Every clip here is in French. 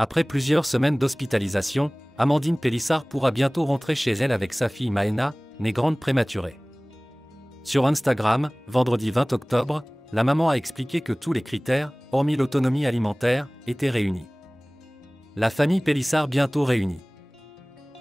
Après plusieurs semaines d'hospitalisation, Amandine Pélissard pourra bientôt rentrer chez elle avec sa fille Maëna, née grande prématurée. Sur Instagram, vendredi 20 octobre, la maman a expliqué que tous les critères, hormis l'autonomie alimentaire, étaient réunis. La famille Pélissard bientôt réunie.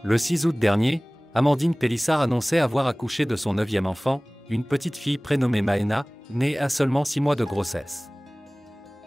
Le 6 août dernier, Amandine Pélissard annonçait avoir accouché de son neuvième enfant, une petite fille prénommée Maëna, née à seulement 6 mois de grossesse.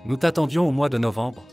Nous t'attendions au mois de novembre.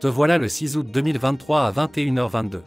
Te voilà le 6 août 2023 à 21h22.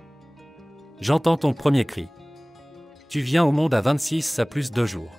J'entends ton premier cri. Tu viens au monde à 26 à plus de jours.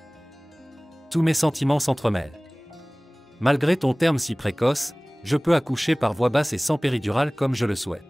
Tous mes sentiments s'entremêlent. Malgré ton terme si précoce, je peux accoucher par voie basse et sans péridurale comme je le souhaite.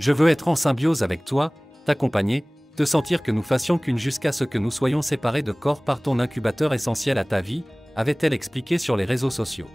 Je veux être en symbiose avec toi, t'accompagner, te sentir que nous fassions qu'une jusqu'à ce que nous soyons séparés de corps par ton incubateur essentiel à ta vie, avait-elle expliqué sur les réseaux sociaux.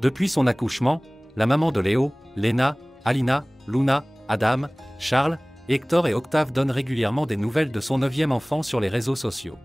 Depuis son accouchement, la maman de Léo, Léna, Alina, Luna, Adam, Charles, Hector et Octave donnent régulièrement des nouvelles de son neuvième enfant sur les réseaux sociaux.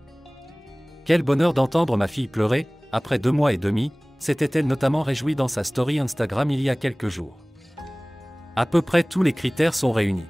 Quel bonheur d'entendre ma fille pleurer, après deux mois et demi, s'était-elle notamment réjouie dans sa story Instagram il y a quelques jours. À peu près tous les critères sont réunis.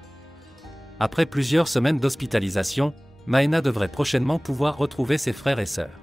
Après plusieurs semaines d'hospitalisation, Maëna devrait prochainement pouvoir retrouver ses frères et sœurs.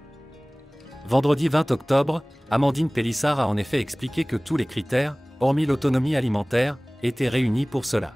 Vendredi 20 octobre, Amandine Pélissard a en effet expliqué que tous les critères, hormis l'autonomie alimentaire, étaient réunis pour cela.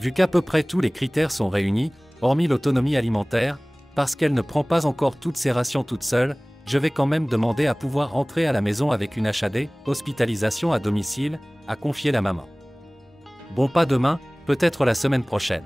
Vu qu'à peu près tous les critères sont réunis, hormis l'autonomie alimentaire, parce qu'elle ne prend pas encore toutes ses rations toute seule, je vais quand même demander à pouvoir rentrer à la maison avec une HAD, hospitalisation à domicile, a confié la maman. Bon pas demain, peut-être la semaine prochaine.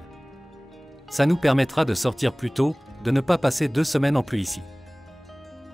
Ça nous permettra de sortir plus tôt, de ne pas passer deux semaines en plus ici.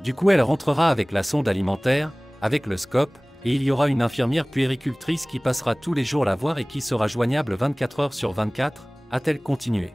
Du coup elle rentrera avec la sonde alimentaire, avec le scope, et il y aura une infirmière puéricultrice qui passera tous les jours la voir et qui sera joignable 24 heures sur 24, a-t-elle continué.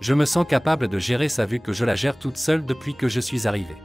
Je me sens capable de gérer ça vu que je la gère toute seule depuis que je suis arrivée.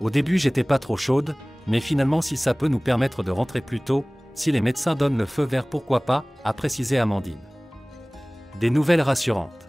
Au début j'étais pas trop chaude, mais finalement si ça peut nous permettre de rentrer plus tôt, si les médecins donnent le feu vert, pourquoi pas, a précisé Amandine. Des nouvelles rassurantes.